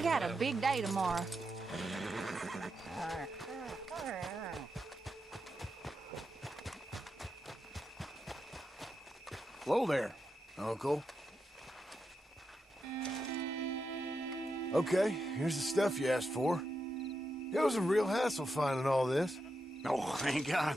I got a big day tomorrow. Hello there, Uncle. Okay, here's the stuff you asked for. It was a real hassle finding all this. Oh, thank God.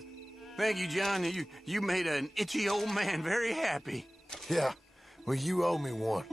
Thank you, John. You you made an itchy old man very happy. Yeah, well, you owe me one.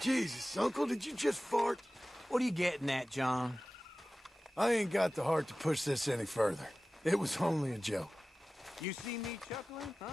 Jesus, Uncle, did you just fart? What are you getting at, John? I ain't got the heart to push this any further. It was only a joke. You see me chuckling, huh?